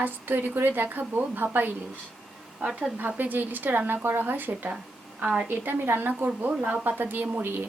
আজ তৈরি করে দেখাবো ভাপা ইলিশ। অর্থাৎ ভাপে যে ইলিশটা রান্না করা হয় সেটা। আর এটা আমি রান্না করব লাউ পাতা দিয়ে মরিয়ে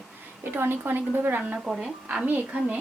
এটা অনেক অনেকভাবে রান্না করে। আমি এখানে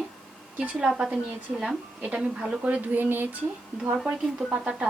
কিছু লাউ পাতা নিয়েছিলাম। এটা আমি ভালো করে ধুয়ে নিয়েছি। ধোয়ার পরে কিন্তু পাতাটা,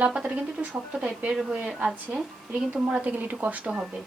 লাউ পাতাটা কিন্তু একটু শক্ত টাইপের হয়ে আছে। এটা কিন্তু মোড়াতে গেলে একটু কষ্ট হবে।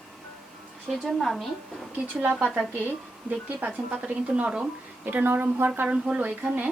সেই জন্য আমি কিছু লাউ পাতাকে, দেখতেই পাচ্ছেন পাতাটা কিন্তু নরম। এটা নরম হওয়ার কারণ হলো এখানে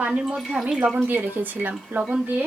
পানির মধ্যে আমি লবণ দিয়ে রেখেছিলাম। লবণ দিয়ে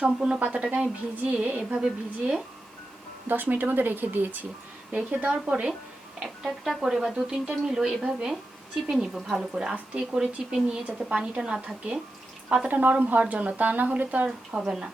সম্পূর্ণ পাতাটাকে আমি ভিজিয়ে, এভাবে ভিজিয়ে দশ মিনিটের মধ্যে রেখে দিয়েছি। রেখে দেওয়ার পরে একটা একটা করে বা দু তিনটা মিলো এভাবে চিপে নিব ভালো করে। আস্তে করে চিপে নিয়ে যাতে পানিটা না থাকে, পাতাটা নরম হওয়ার জন্য। তা না হলে তো আর হবে না।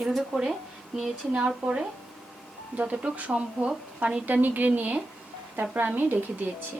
এভাবে করে নিয়েছি, নেওয়ার পরে যতটুক সম্ভব পানিটা নিগড়ে নিয়ে তারপর আমি রেখে দিয়েছি।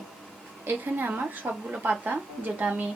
এখানে আমার সবগুলো পাতা যেটা আমি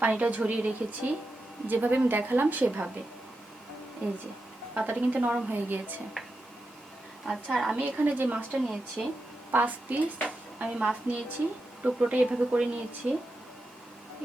পানিটা ঝরিয়ে রেখেছি, যেভাবে আমি দেখালাম সেভাবে। এই যে, পাতাটা কিন্তু নরম হয়ে গিয়েছে। আচ্ছা আর আমি এখানে যে মাছটা নিয়েছি, পাঁচ পিস আমি মাছ নিয়েছি, টুকরোটা এভাবে করে নিয়েছি,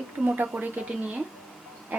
একটু মোটা করে কেটে নিয়ে।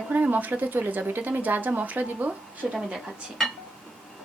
এখন আমি মশলাতে চলে যাব। এটাতে আমি যা যা মশলা দিব সেটা আমি দেখাচ্ছি।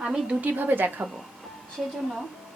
আমি দুটিভাবে দেখাবো। সেই জন্য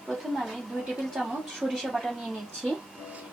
প্রথমে আমি দুই টেবিল চামচ সরিষা বাটা নিয়ে নিচ্ছি।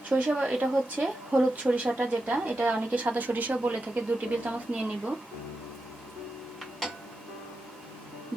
সরিষা এটা হচ্ছে হলুদ সরিষাটা যেটা, এটা অনেকে সাদা সরিষা বলে থাকে, দু টেবিল চামচ নিয়ে নিব।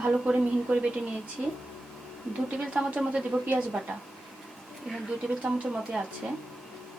ভালো করে মিহিন করে বেটে নিয়েছি। দু টেবিল চামচের মতো দেবো পেঁয়াজ বাটা। এখানে দু টেবিল চামচের মতো আছে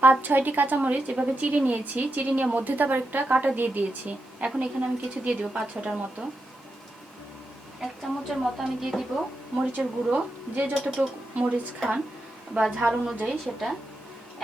পাঁচ, ছয়টি কাঁচামরিচ, এভাবে চিড়ে নিয়েছি। চিড়ে নিয়ে মধ্যে তারপর একটা কাটা দিয়ে দিয়েছি। এখন এখানে আমি কিছু দিয়ে দেবো পাঁচ ছটার মতো। এক চামচের মতো আমি দিয়ে দিব মরিচের গুঁড়ো। যে যতটুকু মরিচ খান বা ঝাল অনুযায়ী সেটা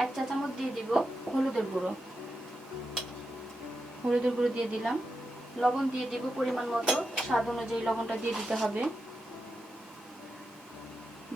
এক চা চামচ দিয়ে দিব হলুদের গুঁড়ো। হলুদের গুঁড়ো দিয়ে দিলাম। লবণ দিয়ে দিব পরিমাণ মতো। স্বাদ অনুযায়ী লবণটা দিয়ে দিতে হবে।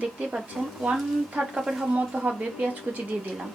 দেখতেই পাচ্ছেন ওয়ান থার্ড কাপের মতো হবে পেঁয়াজ কুচি দিয়ে দিলাম।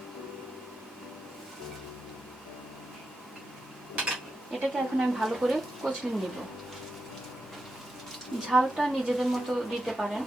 এটাকে এখন আমি ভালো করে কচলে নিব। ঝালটা নিজেদের মতো দিতে পারেন।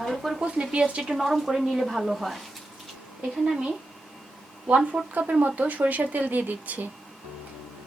ভালো করে কচলে পেঁয়াজটা একটু নরম করে নিলে ভালো হয়। এখানে আমি ওয়ান ফোর্থ কাপের মতো সরিষার তেল দিয়ে দিচ্ছি।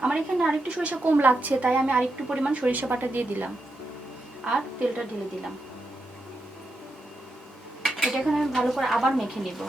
আমার এখানে আরেকটু সরিষা কম লাগছে, তাই আমি আরেকটু পরিমাণ সরিষা বাটা দিয়ে দিলাম। আর তেলটা ঢেলে দিলাম। এটা এখানে আমি ভালো করে আবার মেখে নিব।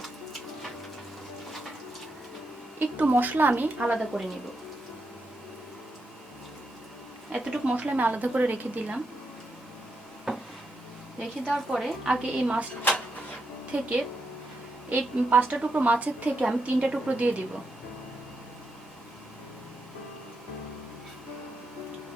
একটু মশলা আমি আলাদা করে নিব। এতটুকু মশলা আমি আলাদা করে রেখে দিলাম। রেখে দেওয়ার পরে আগে এই মাছ থেকে এই পাঁচটা টুকরো মাছের থেকে আমি তিনটা টুকরো দিয়ে দিব।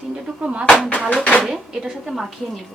তিনটা টুকরো মাছ আমি ভালো করে এটার সাথে মাখিয়ে নিব।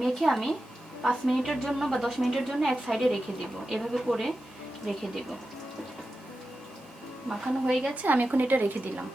মেখে আমি পাঁচ মিনিটের জন্য বা দশ মিনিটের জন্য এক সাইডে রেখে দিব। এভাবে করে রেখে দিব। মাখানো হয়ে গেছে, আমি এখন এটা রেখে দিলাম।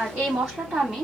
আর এই মশলাটা আমি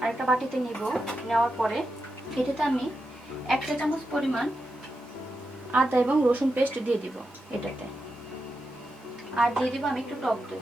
আরেকটা বাটিতে নিব। নেওয়ার পরে এটাতে আমি একটা চামচ পরিমাণ আদা এবং রসুন পেস্ট দিয়ে দিব এটাতে। আর দিয়ে দিব আমি একটু টক দই।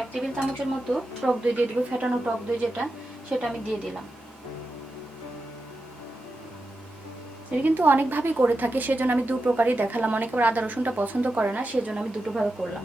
এক টেবিল চামচের মতো টক দই দিয়ে দিব, ফেটানো টক দই যেটা, সেটা আমি দিয়ে দিলাম। এটা কিন্তু অনেকভাবেই করে থাকে, সেজন্য আমি দু প্রকারই দেখালাম। অনেকে আবার আদা রসুনটা পছন্দ করে না, সেজন্য আমি দুটো ভাবে করলাম।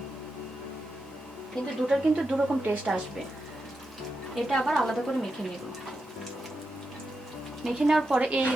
কিন্তু দুটোর কিন্তু দু রকম টেস্ট আসবে। এটা আবার আলাদা করে মেখে নেব। মেখে নেওয়ার পরে এই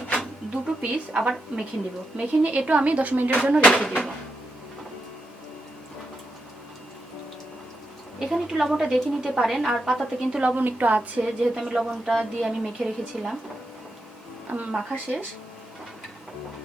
দুটো পিস আবার মেখে নেব। মেখে নিয়ে এটাও আমি দশ মিনিটের জন্য রেখে দেব। এখানে একটু লবণটা দেখে নিতে পারেন, আর পাতাতে কিন্তু লবণ একটু আছে, যেহেতু আমি লবণটা দিয়ে আমি মেখে রেখেছিলাম। মাখা শেষ।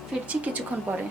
ফিরছি কিছুক্ষণ পরে।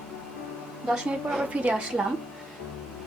দশ মিনিট পর আবার ফিরে আসলাম।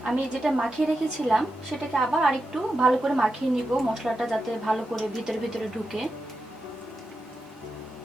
আমি যেটা মাখিয়ে রেখেছিলাম, সেটাকে আবার আরেকটু ভালো করে মাখিয়ে নিব। মশলাটা যাতে ভালো করে ভিতরে ভিতরে ঢুকে।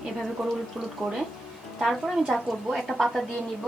এভাবে করে উলট পুলট করে। তারপর আমি যা করব, একটা পাতা দিয়ে নিব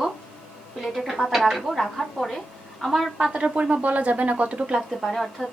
প্লেটে একটা পাতা রাখব। রাখার পরে আমার পাতাটার পরিমাপ বলা যাবে না কতটুকু লাগতে পারে, অর্থাৎ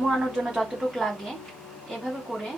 মোড়ানোর জন্য যতটুকু লাগে। এভাবে করে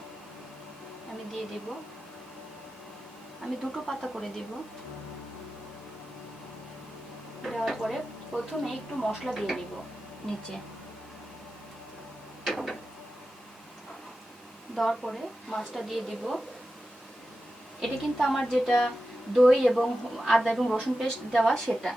আমি দিয়ে দিব। আমি দুটো পাতা করে দিব। দেওয়ার পরে প্রথমে একটু মশলা দিয়ে দিব নিচে। দেওয়ার পরে মাছটা দিয়ে দিব। এটা কিন্তু আমার যেটা দই এবং আদা এবং রসুন পেস্ট দেওয়া সেটা।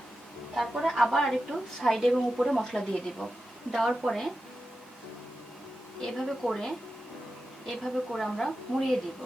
তারপরে আবার আরেকটু সাইডে এবং উপরে মশলা দিয়ে দিব। দেওয়ার পরে এভাবে করে এভাবে করে আমরা মুড়িয়ে দিব।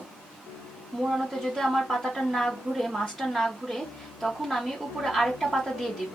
মোড়ানোতে যদি আমার পাতাটা না ঘুরে, মাছটা না ঘুরে, তখন আমি উপরে আরেকটা পাতা দিয়ে দিব।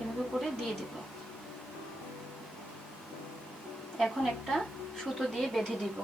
এভাবে করে দিয়ে দিব। এখন একটা সুতো দিয়ে বেঁধে দিব।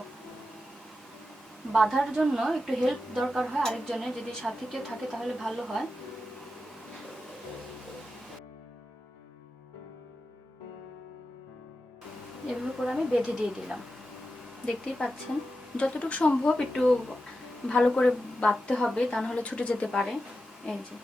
বাঁধার জন্য একটু হেল্প দরকার হয় আরেকজনের, যদি সাথে কেউ থাকে তাহলে ভালো হয়। এভাবে করে আমি বেঁধে দিয়ে দিলাম। দেখতেই পাচ্ছেন, যতটুকু সম্ভব একটু ভালো করে বাঁধতে হবে, তা নাহলে ছুটে যেতে পারে। এই যে।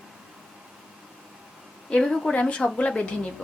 এভাবে করে আমি সবগুলো বেঁধে নিব।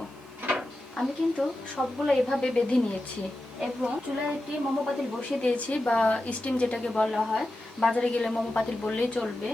আমি কিন্তু সবগুলো এভাবে বেঁধে নিয়েছি এবং চুলায় একটি মোমো পাতিল বসিয়ে দিয়েছি বা স্টিম যেটাকে বলা হয়। বাজারে গেলে মোমো পাতিল বললেই চলবে।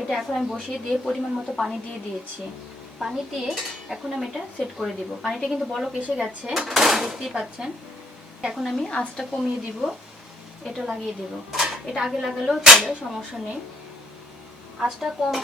এটা এখন আমি বসিয়ে দিয়ে পরিমাণ মতো পানি দিয়ে দিয়েছি। পানি দিয়ে এখন আমি এটা সেট করে দিব। পানিটা কিন্তু বলক এসে গেছে, দেখতেই পাচ্ছেন। এখন আমি আঁচটা কমিয়ে দিব, এটা লাগিয়ে দেব। এটা আগে লাগালেও চলে, সমস্যা নেই। আঁচটা কম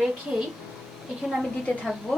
রেখেই এখানে আমি দিতে থাকব।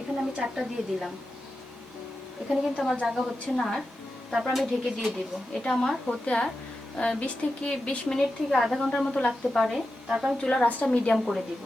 এখানে আমি চারটা দিয়ে দিলাম। এখানে কিন্তু আমার জায়গা হচ্ছে না আর। তারপর আমি ঢেকে দিয়ে দেব। এটা আমার হতে আর বিশ থেকে বিশ মিনিট থেকে আধা ঘণ্টার মতো লাগতে পারে। তারপর আমি চুলার রাসটা মিডিয়াম করে দিব।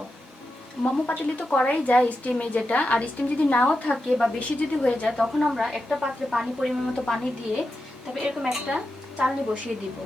মোমো পাটালি তো করাই যায় স্টিমে যেটা। আর স্টিম যদি নাও থাকে বা বেশি যদি হয়ে যায়, তখন আমরা একটা পাত্রে পানি পরিমাণ মতো পানি দিয়ে তারপর এরকম একটা চালনি বসিয়ে দিব।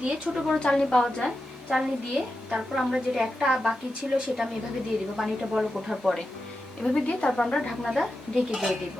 দিয়ে ছোট বড় চালনি পাওয়া যায়। চালনি দিয়ে তারপর আমরা যেটা একটা বাকি ছিল সেটা আমি এভাবে দিয়ে দিব, পানিটা বলক ওঠার পরে। এভাবে দিয়ে তারপর আমরা ঢাকনাটা ঢেকে দিয়ে দিব।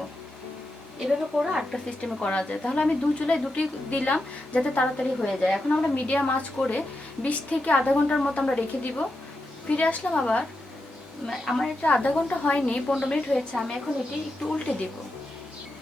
এভাবে করে আটটা সিস্টেমে করা যায়। তাহলে আমি দু চুলায় দুটি দিলাম যাতে তাড়াতাড়ি হয়ে যায়। এখন আমরা মিডিয়াম আঁচ করে বিশ থেকে আধা ঘণ্টার মতো আমরা রেখে দিব। ফিরে আসলাম আবার। আমার এটা আধা ঘণ্টা হয়নি, পনেরো মিনিট হয়েছে। আমি এখন এটি একটু উল্টে দেব।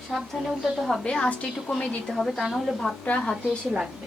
সাবধানে উল্টাতে হবে। আঁচটা একটু কমিয়ে দিতে হবে, তা নাহলে ভাবটা হাতে এসে লাগবে।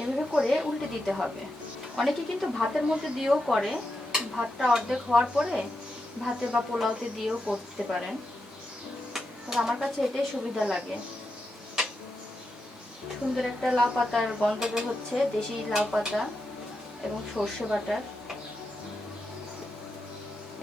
এভাবে করে উল্টে দিতে হবে। অনেকে কিন্তু ভাতের মধ্যে দিয়েও করে। ভাতটা অর্ধেক হওয়ার পরে ভাতে বা পোলাওতে দিয়েও করতে পারেন। তো আমার কাছে এটাই সুবিধা লাগে। সুন্দর একটা লাউ পাতার গন্ধ হচ্ছে, দেশি লাউ পাতা এবং সর্ষে বাটার।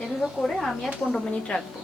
এভাবে করে আমি আর পনেরো মিনিট রাখব।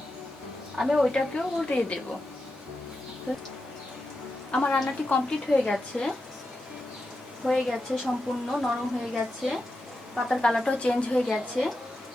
আমি ওইটাকেও উল্টিয়ে দেব। আমার রান্নাটি কমপ্লিট হয়ে গেছে। হয়ে গেছে, সম্পূর্ণ নরম হয়ে গেছে। পাতার কালারটাও চেঞ্জ হয়ে গেছে।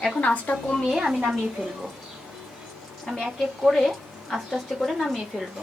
এখন আঁচটা কমিয়ে আমি নামিয়ে ফেলব। আমি এক এক করে আস্তে আস্তে করে নামিয়ে ফেলব।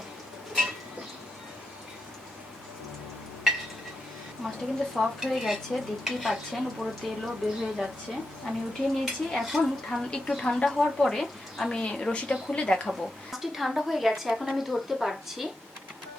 মাছটা কিন্তু সফট হয়ে গেছে, দেখতেই পাচ্ছেন উপরে তেলও বের হয়ে যাচ্ছে। আমি উঠিয়ে নিয়েছি। এখন একটু ঠান্ডা হওয়ার পরে আমি রশিটা খুলে দেখাবো। মাছটি ঠান্ডা হয়ে গেছে, এখন আমি ধরতে পারছি।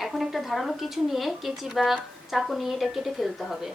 এখন একটা ধারালো কিছু নিয়ে কেচি বা চাকু নিয়ে এটা কেটে ফেলতে হবে।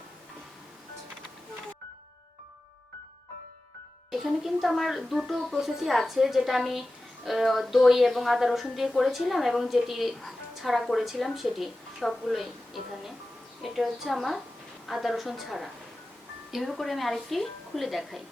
এখানে কিন্তু আমার দুটো প্রসেসই আছে, যেটা আমি দই এবং আদা রসুন দিয়ে করেছিলাম এবং যেটি ছাড়া করেছিলাম সেটি, সবগুলোই এখানে। এটা হচ্ছে আমার আদা রসুন ছাড়া। এভাবে করে আমি আরেকটি খুলে দেখাই।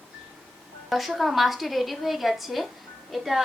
দর্শক, আমার মাছটি রেডি হয়ে গেছে। এটা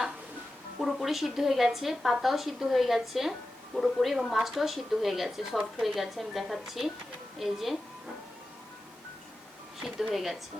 পুরোপুরি সিদ্ধ হয়ে গেছে, পাতাও সিদ্ধ হয়ে গেছে। পুরোপুরি এবং মাছটাও সিদ্ধ হয়ে গেছে সফট হয়ে গেছে, আমি দেখাচ্ছি। এই যে, সিদ্ধ হয়ে গেছে।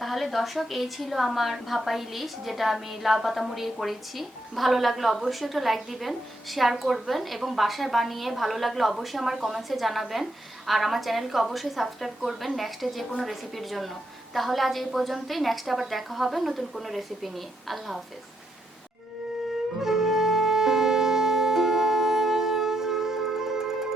তাহলে দর্শক, এই ছিল আমার ভাপা ইলিশ, যেটা আমি লাউ পাতা মুড়িয়ে করেছি। ভালো লাগলে অবশ্যই একটা লাইক দিবেন শেয়ার করবেন এবং বাসায় বানিয়ে ভালো লাগলে অবশ্যই আমার কমেন্টসে জানাবেন। আর আমার চ্যানেলকে অবশ্যই সাবস্ক্রাইব করবেন নেক্সটে যে কোনো রেসিপির জন্য। তাহলে আজ এই পর্যন্তই নেক্সটে আবার দেখা হবে নতুন কোনো রেসিপি নিয়ে। আল্লাহ হাফেজ।